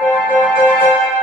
Música